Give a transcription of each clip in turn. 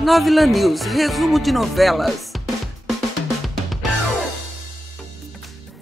Novela News, resumo de novelas.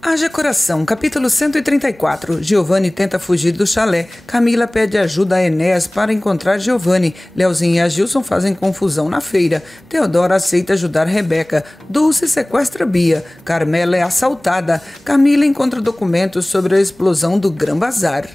Haja Coração, capítulo 134. Giovanni tenta fugir do chalé. Camila pede ajuda a Enéas para encontrar Giovanni. Leozinho e a Gilson fazem confusão na feira. Teodora aceita ajudar Rebeca. Dulce sequestra Bia. Carmela é assaltada. Camila encontra documentos sobre a explosão do Gran Bazar.